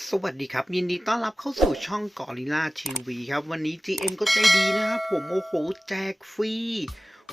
สวัสดีครับ ยินดีต้อนรับเข้าสู่ช่องกอริล่าทีวีครับ วันนี้ GM ก็ใจดีนะครับ ผมโอ้โหแจกฟรี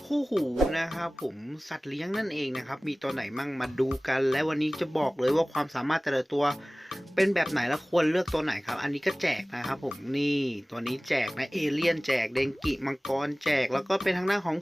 คู่หูนะครับผมสัตว์เลี้ยงนั่นเองนะครับ มีตัวไหนมั่งมาดูกัน และวันนี้จะบอกเลยว่าความสามารถแต่ละตัว เป็นแบบไหนและควรเลือกตัวไหนครับ อันนี้ก็แจกนะครับผมนี่ตัวนี้แจกนะเอเลี่ยนแจกเดงกิมังกรแจกแล้วก็เป็นทางด้านของ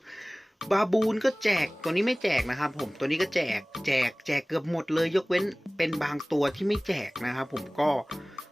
บาบูนก็แจกตัวนี้ไม่แจกนะครับ ผมตัวนี้ก็แจกแจกแจกเกือบหมดเลย ยกเว้นเป็นบางตัวที่ไม่แจกนะครับ ผมก็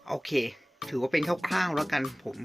โอเค ถือว่าเป็นคร่าวๆแล้วกันผม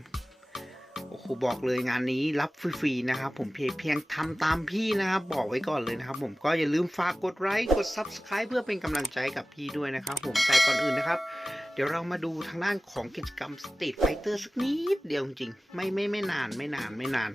โอ้โหบอกเลยงานนี้รับฟรีๆนะครับผมเพียงเพียงทำตามพี่นะครับบอกไว้ก่อนเลยนะครับ ผมก็อย่าลืมฝากกดไลค์กด Subscribe เพื่อเป็นกำลังใจกับพี่ด้วยนะครับ ผมแต่ก่อนอื่นนะครับ เดี๋ยวเรามาดูทางด้านของกิจกรรม Street Fighter สักนิดเดียวจริงๆไม่ไม่ไม่นานไม่นานไม่นาน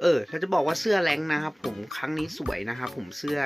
เออถ้าจะบอกว่าเสื้อแรงนะครับ ผมครั้งนี้สวยนะครับผมเสื้อ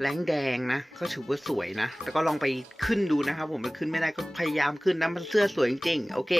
แรงแดงนะ ก็ถือว่าสวยนะแต่ก็ลองไปขึ้นดูนะครับ ผมมันขึ้นไม่ได้ก็พยายามขึ้นนะมันเสื้อสวยจริงๆโอเค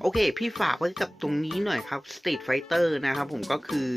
โอเค พี่ฝากไว้กับตรงนี้หน่อยครับ Street Fighter นะครับผมก็คือ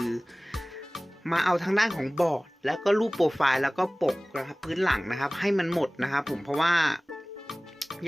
มาเอาทางด้านของบอร์ด แล้วก็รูปโปรไฟล์แล้วก็ปกนะครับพื้นหลังนะครับ ให้มันหมดนะครับผมเพราะว่า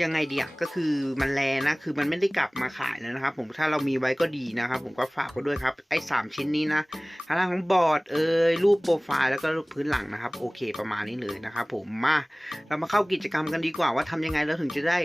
ยังไงเดียก็คือมันแลนะ คือมันไม่ได้กลับมาขายแล้วนะครับ ผมถ้าเรามีไว้ก็ดีนะครับ ผมก็ฝากไว้ด้วยครับ ไอ้สามชิ้นนี้นะทางด้านของบอร์ดเอ่ยรูปโปรไฟล์แล้วก็รูปพื้นหลังนะครับ โอเคประมาณนี้เลยนะครับ ผมมาเรามาเข้ากิจกรรมกันดีกว่าว่าทำยังไงเราถึงจะได้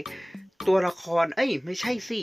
ตัวละคร เอ้ย ไม่ใช่สิ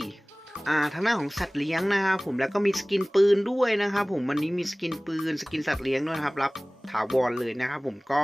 อ่าทางด้าของสัตว์เลี้ยงนะครับผมแล้วก็มีสกินปืนด้วยนะครับผมวันนี้มีสกินปืน สกินสัตว์เลี้ยงด้วยครับรับถาวรเลยนะครับผมก็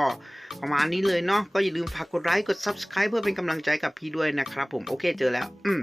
ประมาณนี้เลยเนาะก็อย่าลืมฝากกดไลค์กด Subscribe เพื่อเป็นกำลังใจกับพี่ด้วยนะครับผมโอเคเจอแล้ว อืม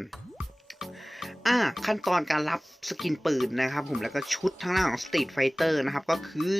อ่าขั้นตอนการรับสกินปืนนะครับ ผมแล้วก็ชุดทางด้าของ Street Fighter นะครับ ก็คือ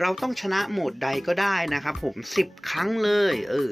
เราต้องชนะโหมดใดก็ได้นะครับ ผม 10 ครั้งเลยเออ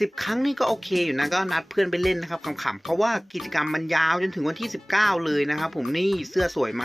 สิบครั้งนี่ก็โอเคอยู่นะ ก็นัดเพื่อนไปเล่นนะครับขำๆเพราะว่ากิจกรรมมันยาวจนถึงวันที่ 19 เลยนะครับ ผมนี่เสื้อสวยไหม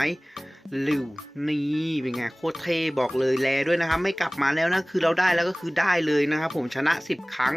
ลิวนี่เป็นไงโคตรเท่บอกเลยแลด้วยนะครับ ไม่กลับมาแล้วนะคือเราได้แล้วก็คือได้เลยนะครับ ผมชนะ 10 ครั้ง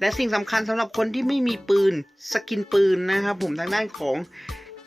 และสิ่งสำคัญสำหรับคนที่ไม่มีปืนสกินปืนนะครับ ผมทางด้านของ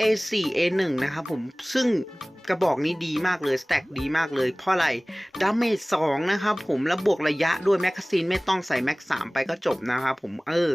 A4 A1 นะครับผมซึ่งกระบอกนี้ดีมากเลยสแต็กดีมากเลย เพราะอะไรดาเมจสองนะครับผมแล้วบวกระยะด้วยแมกกาซีนไม่ต้องใส่แม็กสามไปก็จบนะครับผมเออ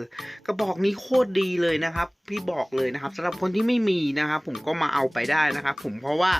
กระบอกนี้โคตรดีเลยนะครับ พี่บอกเลยนะครับสำหรับคนที่ไม่มีนะครับผมก็มาเอาไปได้นะครับผมเพราะว่า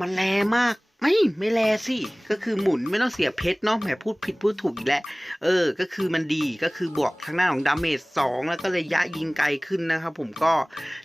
มันแรงมาก ไม่ไม่แลสิก็คือหมุนไม่ต้องเสียเพชรเนาะแหมพูดผิดพูดถูกอีกแล้วเออ ก็คือมันดีก็คือบวกทางหน้าของดาเมจ2แล้วก็ระยะยิงไกลขึ้นนะครับผมก็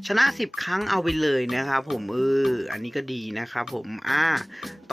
ชนะ 10 ครั้งเอาไปเลยนะครับผมเอออันนี้ก็ดีนะครับผมอ่า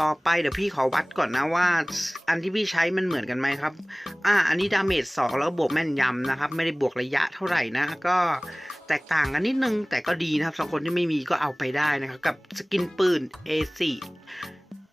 ต่อไปเดี๋ยวพี่ขอวัดก่อนนะว่า อันที่พี่ใช้มันเหมือนกันไหมครับอ่าอันนี้ดาเมจ2แล้วบวกแม่นยำนะครับ ไม่ได้บวกระยะเท่าไหร่นะก็แตกต่างกันนิดนึงแต่ก็ดีนะครับสำหรับคนที่ไม่มีก็เอาไปได้นะครับกับสกินปืน A4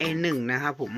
A1 นะครับผม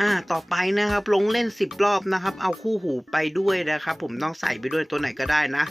อ่าต่อไปนะครับลงเล่น 10 รอบนะครับ เอาคู่หูไปด้วยนะครับ ผมต้องใส่ไปด้วยตัวไหนก็ได้นะ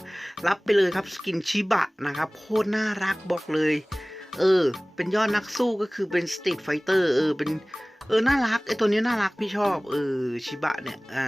รับไปเลยครับสกินชิบะนะครับโคตรน่ารักบอกเลย เออ เป็นยอดนักสู้ก็คือเป็นสตรีทไฟเตอร์เออเป็น เออ น่ารักไอตัวนี้น่ารักพี่ชอบ เออ ชิบะเนี่ย อ่า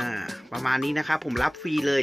ประมาณนี้นะครับ ผมรับฟรีเลย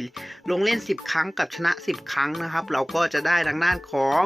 ลงเล่น 10 ครั้งกับชนะ 10 ครั้งนะครับ เราก็จะได้ทางด้านของ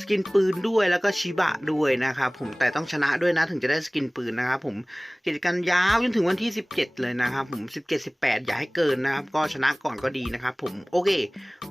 สกินปืนด้วยแล้วก็ชิบะด้วยนะครับ ผม แต่ต้องชนะด้วยนะถึงจะได้สกินปืนนะครับ ผม กิจการยาวจนถึงวันที่ 17 เลยนะครับ ผม 17 18 อย่าให้เกินนะครับ ก็ชนะก่อนก็ดีนะครับ ผม โอเค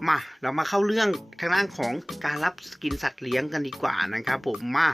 มา เรามาเข้าเรื่องทางด้านของการรับสกินสัตว์เลี้ยงกันดีกว่านะครับ ผม มา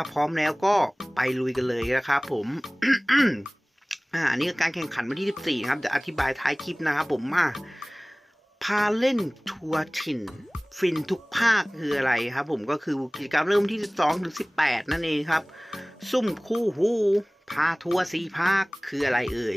ถ้าพร้อมแล้วก็ไปลุยกันเลยนะครับผมอ่าอันนี้คือการแข่งขันวันที่ 14 นะครับเดี๋ยวอธิบายท้ายคลิปนะครับผมมาพาเล่นทัวร์ถิ่น ฟินทุกภาคคืออะไรครับ ผมก็คือกิจกรรมเริ่มที่ 12 ถึง 18 นั่นเองครับ ซุ่มคู่หู พาทัวร์สีภาคคืออะไรเอ่ย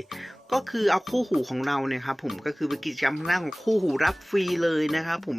ก็คือเอาคู่หูของเราเนี่ยครับผมก็คือเป็นกิจกรรมทางด้านของคู่หูรับฟรีเลยนะครับผม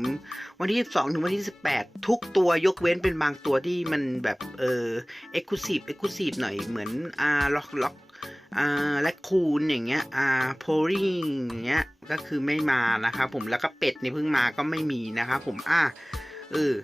วันที่ 12 ถึงวันที่ 18 ทุกตัวยกเว้นเป็นบางตัวที่มันแบบเออเอ็กซ์คลูซีฟเอ็กซ์คลูซีฟหน่อยเหมือนอ่าล็อกล็อกอ่าแลคคูนอย่างเงี้ยอ่าโพลิงอย่างเงี้ยก็คือไม่มานะครับผมแล้วก็เป็ดเนี่ยเพิ่งมาก็ไม่มีนะครับผมอ่าเออ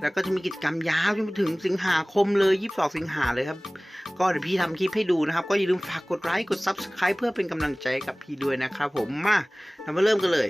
แล้วก็จะมีกิจกรรมยาวจนไปถึงสิงหาคมเลย 22 สิงหาเลยครับ ก็เดี๋ยวพี่ทำคลิปให้ดูนะครับ ก็อย่าลืมฝากกดไลค์กด Subscribe เพื่อเป็นกำลังใจกับพี่ด้วยนะครับผมมาเรามาเริ่มกันเลย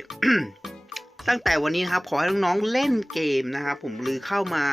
ตั้งแต่วันนี้นะครับขอให้น้องๆเล่นเกมนะครับผมหรือเข้ามา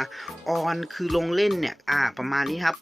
ออนคือลงเล่นเนี่ยอ่าประมาณนี้ครับ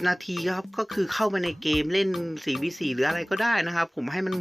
30 นาทีครับก็คือเข้ามาในเกมเล่น 4v4 หรืออะไรก็ได้นะครับ ผมให้มัน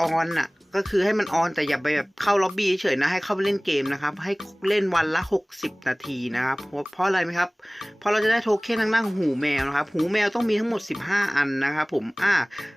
ออนอะ ก็คือให้มันออนแต่อย่าไปแบบเข้าล็อบบี้เฉยๆนะให้เข้าไปเล่นเกมนะครับ ให้เล่นวันละ 60 นาทีนะครับเพราะเพราะอะไรไหมครับเพราะเราจะได้โทเค็นทางด้านของหูแมวนะครับหูแมวต้องมีทั้งหมด 15 อันนะครับผมอ่า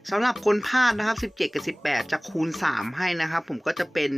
สำหรับคนพลาดนะครับ 17 กับ 18 จะคูณ 3 ให้นะครับ ผมก็จะเป็น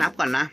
นับก่อนนะ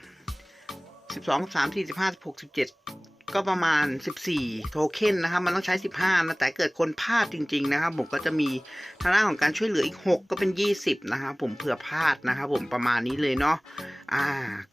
12 3 4 15 16 17 ก็ประมาณ 14 โทเค็นนะครับ มันต้องใช้ 15 นะ แต่เกิดคนพลาดจริง ๆ นะครับ ผมก็จะมีทางด้านของการช่วยเหลืออีก 6 ก็เป็น 20 นะครับผมเผื่อพลาดนะครับผมประมาณนี้เลยเนาะอ่า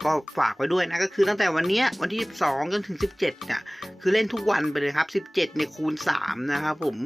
ก็ฝากไว้ด้วยนะ ก็คือตั้งแต่วันเนี้ยวันที่ 12 จนถึง 17 เนี่ย คือเล่นทุกวันไปเลยครับ 17 เนี่ยคูณ 3 นะครับผม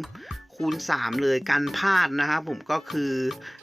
คูณ 3 เลยการพลาดนะครับผมก็คือ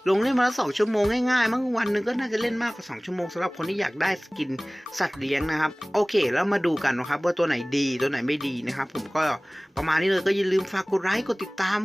ลงเล่นมาละ2ชั่วโมงง่ายๆมั้งวันหนึ่งก็น่าจะเล่นมากกว่า 2 ชั่วโมงสำหรับคนที่อยากได้สกินสัตว์เลี้ยงนะครับ โอเค แล้วมาดูกันนะครับว่าตัวไหนดีตัวไหนไม่ดีนะครับ ผมก็ประมาณนี้เลยก็อย่าลืมฝากกดไลค์กดติดตาม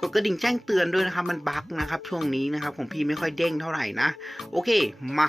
กดกระดิ่งแจ้งเตือนด้วยนะครับมันบั๊กนะครับช่วงนี้นะครับของพี่ไม่ค่อยเด้งเท่าไหร่นะ โอเคมา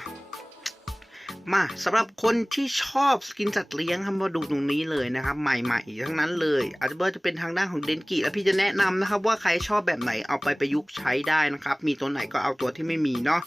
มาสำหรับคนที่ชอบสกินสัตว์เลี้ยงครับมาดูตรงนี้เลยนะครับ ใหม่ๆ ทั้งนั้นเลย อาจจะว่าจะเป็นทางด้านของเดนกิแล้วพี่จะแนะนำนะครับว่าใครชอบแบบไหนเอาไปประยุกต์ใช้ได้นะครับ มีตัวไหนก็เอาตัวที่ไม่มีเนาะ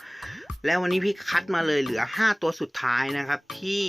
แล้ววันนี้พี่คัดมาเลยเหลือ 5 ตัวสุดท้ายนะครับ ที่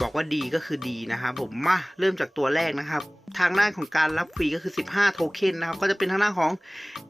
บอกว่าดีก็คือดีนะครับผมมาเริ่มจากตัวแรกนะครับ ทางด้านของการรับฟรีก็คือ 15 โทเค็นนะครับ ก็จะเป็นทางด้านของ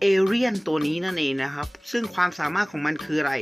เอเรียนตัวนี้นั่นเองนะครับ ซึ่งความสามารถของมันคืออะไร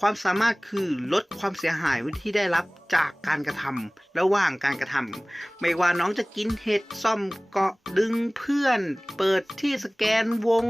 ความสามารถคือลดความเสียหายที่ได้รับจากการกระทำระหว่างการกระทำไม่ว่าน้องจะกินเห็ดซ่อมเกาะดึงเพื่อน เปิดที่สแกนวง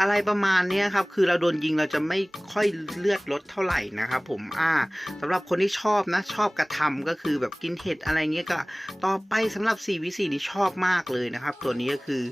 อะไรประมาณนี้ครับ คือเราโดนยิงเราจะไม่ค่อยเลือดลดเท่าไหร่นะครับผม อ่าสำหรับคนที่ชอบนะ ชอบกระทำก็คือแบบกินเห็ดอะไรเงี้ยก็ ต่อไปสำหรับ4วิ4นี่ชอบมากเลยนะครับ ตัวนี้ก็คือ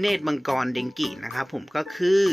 เนตรมังกรเดงกินะครับผม ก็คือ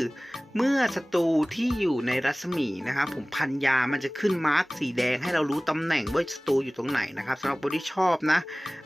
เมื่อศัตรูที่อยู่ในรัศมีนะครับผมพันยามันจะขึ้นมาร์กสีแดงให้เรารู้ตำแหน่งว่าศัตรูอยู่ตรงไหนนะครับสำหรับคนที่ชอบนะ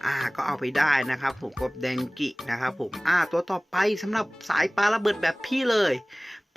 อ่า ก็เอาไปได้นะครับผมกับแดงกินะครับผม อ่า ตัวต่อไปสำหรับสายปลาระเบิดแบบพี่เลย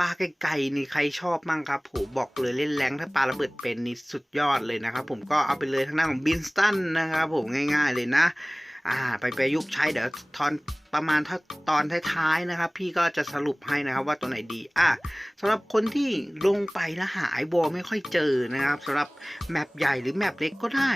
ปลาไก่ๆนี่ใครชอบมั่งครับผมบอกเลยเล่นแรงถ้าปลาระเบิดเป็นนี่สุดยอดเลยนะครับผมก็เอาไปเลยทางด้านของบินสตันนะครับผมง่ายๆเลยนะอ่าไปประยุกต์ใช้เดี๋ยวตอนประมาณถ้าตอนท้ายๆนะครับ พี่ก็จะสรุปให้นะครับว่าตัวไหนดีอะสำหรับคนที่ลงไปแล้วหาไอวอลไม่ค่อยเจอนะครับสำหรับแมปใหญ่หรือแมปเล็กก็ได้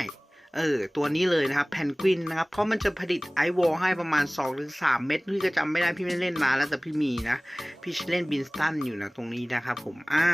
เออตัวนี้เลยนะครับแพนกวินนะครับเพราะมันจะผลิตไอวอลให้ประมาณ 2-3 เม็ดพี่ก็จำไม่ได้พี่ไม่เล่นนาแล้วแต่พี่มีนะ พี่เล่นบินสตันอยู่นะตรงนี้นะครับผมอ่า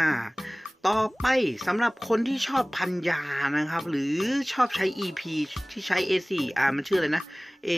ต่อไปสำหรับคนที่ชอบพันยานะครับ หรือชอบใช้ EP ที่ใช้ A4 อ่ามันชื่ออะไรนะ A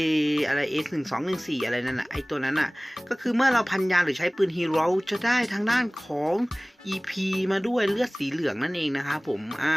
อะไร A 1 2 1 4 อะไรนั่นน่ะไอตัวนั้นน่ะ ก็คือเมื่อเราพันยาหรือใช้ปืนฮีโร่จะได้ทางด้านของ EP มาด้วยเลือดสีเหลืองนั่นเองนะครับผมอ่า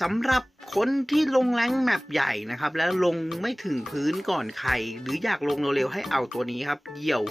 สำหรับคนที่ลงแรงแมปใหญ่นะครับ แล้วลงไม่ถึงพื้นก่อนใคร หรืออยากลงเร็วๆให้เอาตัวนี้ครับเหยี่ยว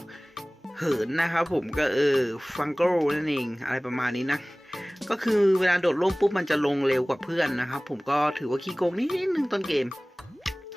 เหินนะครับผมก็เออฟังโกนั่นเองอะไรประมาณนี้นะ ก็คือเวลาโดดร่มปุ๊บมันจะลงเร็วกว่าเพื่อนนะครับ ผมก็ถือว่าขี้โกงนิดนึงต้นเกม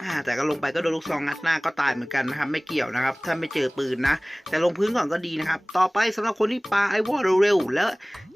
อ่าแต่ก็ลงไปก็โดนลูกซองงัดหน้าก็ตายเหมือนกันนะครับ ไม่เกี่ยวนะครับ ถ้าไม่เจอปืนนะ แต่ลงพื้นก่อนก็ดีนะครับ ต่อไปสำหรับคนที่ปาไอวอลเร็วๆแล้ว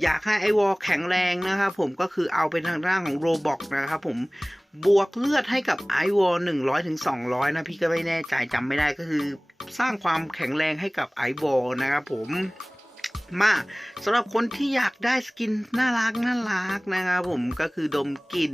อยากให้ไอวอลแข็งแรงนะครับผมก็คือเอาเป็นทางด้านของโรบอกนะครับผมบวกเลือดให้กับไอวอลหนึ่งร้อยถึงสองร้อยนะพี่ก็ไม่แน่ใจจำไม่ได้ก็คือ สร้างความแข็งแรงให้กับไอวอลนะครับผม มาสำหรับคนที่อยากได้สกินน่ารักน่ารักนะครับผมก็คือดมกลิ่น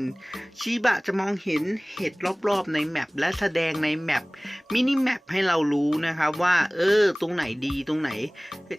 ชิบะจะมองเห็นเห็ดรอบๆในแมปและแสดงในแมปมินิแมปให้เรารู้นะครับว่าเออตรงไหนดีตรงไหน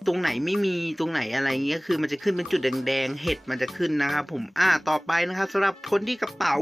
ตรงไหนไม่มีตรงไหนอะไรเงี้ยคือมันจะขึ้นเป็นจุดแดงๆเห็ดมันจะขึ้นนะครับผมอ่าต่อไปนะครับสำหรับคนที่กระเป๋า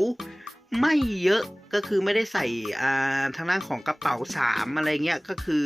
ไม่เยอะก็คือไม่ได้ใส่อ่าทางด้านของกระเป๋าสามอะไรเงี้ยก็คือ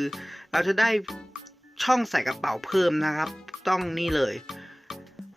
เราจะได้ช่องใส่กระเป๋าเพิ่มนะครับ ต้องนี่เลย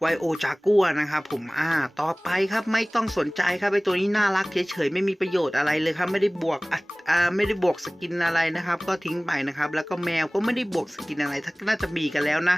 ไวโอจากัวนะครับผมอ่าต่อไปครับไม่ต้องสนใจครับไอตัวนี้น่ารักเฉยๆไม่มีประโยชน์อะไรเลยครับไม่ได้บวกอะอ่าไม่ได้บวกสกินอะไรนะครับ ก็ทิ้งไปนะครับ แล้วก็แมวก็ไม่ได้บวกสกินอะไรถ้าน่าจะมีกันแล้วนะ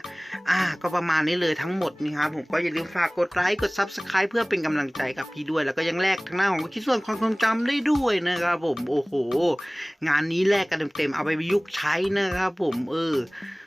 อ่า ก็ประมาณนี้เลยทั้งหมดนี่ครับผมก็อย่าลืมฝากกดไลค์กด Subscribe เพื่อเป็นกำลังใจกับพี่ด้วย แล้วก็ยังแลกทางหน้าของคิดส่วนความทรงจำได้ด้วยนะครับผมโอ้โห งานนี้แลกกันเต็มๆเอาไปประยุกต์ใช้นะครับผมเออ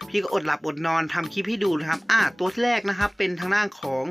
พี่ก็อดหลับอดนอนทำคลิปให้ดูนะครับอ่าตัวแรกนะครับเป็นทางด้าของ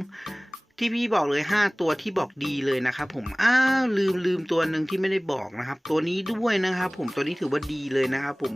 ที่พี่บอกเลย 5 ตัวที่บอกดีเลยนะครับผมอ้าวลืมลืมตัวหนึ่งที่ไม่ได้บอกนะครับ ตัวนี้ด้วยนะครับ ผมตัวนี้ถือว่าดีเลยนะครับผม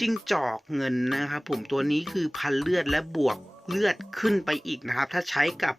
จิ้งจอกเงินนะครับผมตัวนี้คือพันเลือดและบวกเลือดขึ้นไปอีกนะครับ ถ้าใช้กับ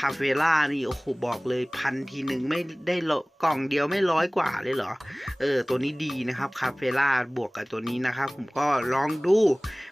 คาเฟล่านี่โอ้โหบอกเลยพันทีหนึ่งไม่ได้ลกล่องเดียวไม่ร้อยกว่าเลยเหรอ เออ ตัวนี้ดีนะครับคาเฟล่าบวกกับตัวนี้นะครับ ผมก็ลองดู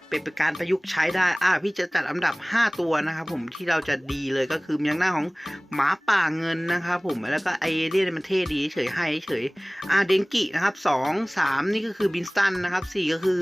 เป็นปการประยุกต์ใช้ได้ อ่าพี่จะจัดอันดับ 5 ตัวนะครับผมที่เราจะดีเลยก็คือมีอย่างหน้าของหมาป่าเงินนะครับผมแล้วก็ไอเดียมันเท่ดีเฉยให้เฉย อ่าเดงกินะครับ 2 3 นี่ก็คือบินสตันนะครับ 4 ก็คือ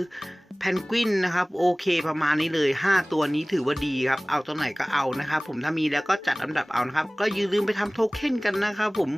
แพนกวินนะครับโอเคประมาณนี้เลย 5 ตัวนี้ถือว่าดีครับ เอาตัวไหนก็เอานะครับ ผมถ้ามีแล้วก็จัดอันดับเอานะครับ ก็อย่าลืมไปทำโทเค็นกันนะครับผม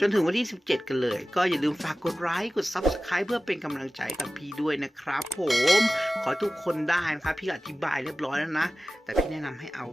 จนถึงวันที่ 17 กันเลย ก็อย่าลืมฝากกดไลค์กด Subscribe เพื่อเป็นกำลังใจกับพี่ด้วยนะครับ ผมขอทุกคนได้นะครับ พี่อธิบายเรียบร้อยแล้วนะ แต่พี่แนะนำให้เอา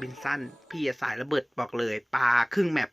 บินสั้นพี่อย่าสายระเบิดบอกเลยปลาครึ่งแมป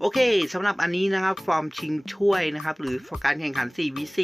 โอเคสำหรับอันนี้นะครับ ฟอร์มชิงช่วยนะครับ หรือการแข่งขัน 4v4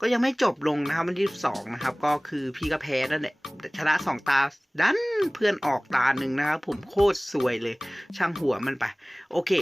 ก็ยังไม่จบลงนะครับวันที่2นะครับ ก็คือพี่ก็แพ้นั่นแหละชนะ 2 ตาดันเพื่อนออกตาหนึ่งนะครับ ผมโคตรสวยเลย ช่างหัวมันไป โอเค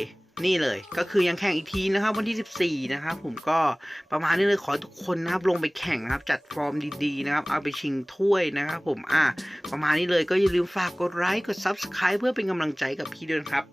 นี่เลยก็คือยังแข่งอีกทีนะครับวันที่ 14 นะครับผมก็ประมาณนี้เลยขอทุกคนนะครับลงไปแข่งนะครับ จัดฟอร์มดีๆนะครับ เอาไปชิงถ้วยนะครับผมอะประมาณนี้เลยก็อย่าลืมฝากกดไลค์กด Subscribe เพื่อเป็นกำลังใจกับพี่ด้วยนครับ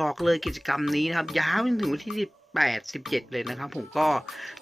บอกเลยกิจกรรมนี้นะครับ ยาวจนถึงวันที่18 17 เลยนะครับ ผมก็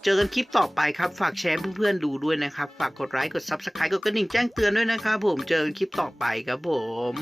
เจอกันคลิปต่อไปครับ ฝากแชร์เพื่อนๆดูด้วยนะครับ ฝากกดไลค์กด Subscribe กดกระดิ่งแจ้งเตือนด้วยนะครับผมเจอกันคลิปต่อไปครับผม